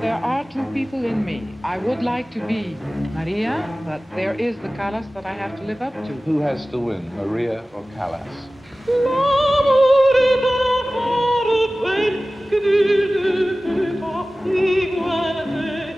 There are two people in me. I would like to be Maria, but there is the Callas that I have to live up to. Who has to win, Maria or Callas?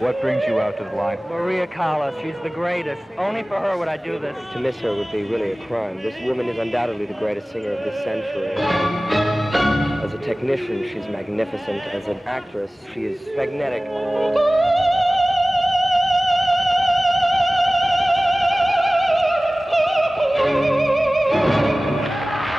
What brings you out to the line? Maria Callas, she's the greatest. Only for her would I do this. To miss her would be really a crime. This woman is undoubtedly the greatest singer of this century. As a technician, she's magnificent. As an actress, she is magnetic.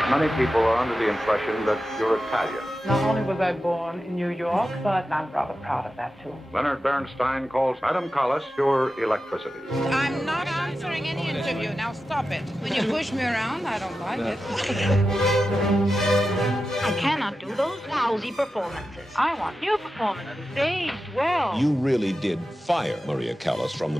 Many people are under the impression that you're Italian. Not only was I born in New York, but I'm rather proud of that too. Leonard Bernstein calls Madame Callas pure electricity. I'm not answering any interview. Now stop it. When you push me around, I don't like it. I cannot do those lousy performances. I want new performances, staged well. You really did fire Maria Callas from the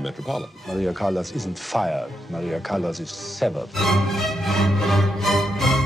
Metropolitan. Maria Callas isn't fired. Maria Callas is severed.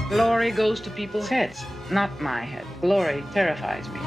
Glory goes to people's heads, not my head. Glory terrifies me.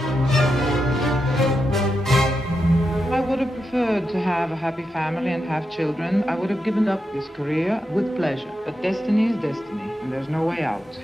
I would have preferred to have a happy family and have children. I would have given up this career with pleasure. But destiny is destiny, and there's no way out.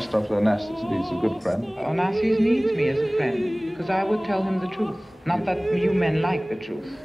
Aristotle Onassis is a good friend. Onassis needs me as a friend because I would tell him the truth. Not that you men like the truth.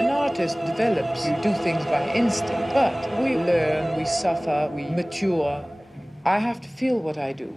An artist develops. You do things by instinct, but we learn, we suffer, we mature. I have to feel what I do.